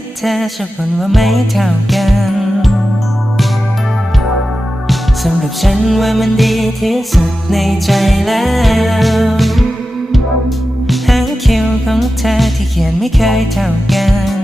ที่เธอชอบบ่นว่าไม่เท่ากันสำหรับฉันว่ามันดีที่สุดในใจแล้วหางคิ้วของเธอที่เขียนไม่เคยเท่ากัน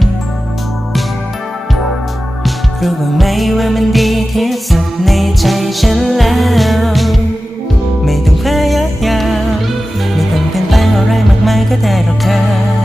รู้บ้างไหมว่ามันดีที่สุดในใจฉันแล้ว ไม่ต้องพยายามไม่ต้องเป็นแปลงอะไรมากมายก็ได้หรอกเธอ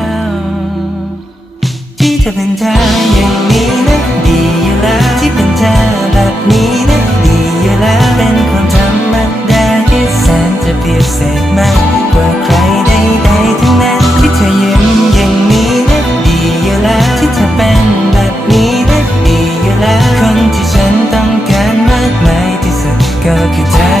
ถ้าเป็นเธออย่างนี้นะดีอยู่แล้วที่เป็นเธอแบบนี้นะดีอยู่แล้วเป็นความธรรมดาที่แสนจะเปรียบเศษมากกว่าใครใดใดทั้งนั้นที่เธอยิ้มอย่างนี้นะดีอยู่แล้วที่เธอเป็นแบบนี้นะดีอยู่แล้วคนที่ฉันต้องการมากมายที่สุดก็คือเธอ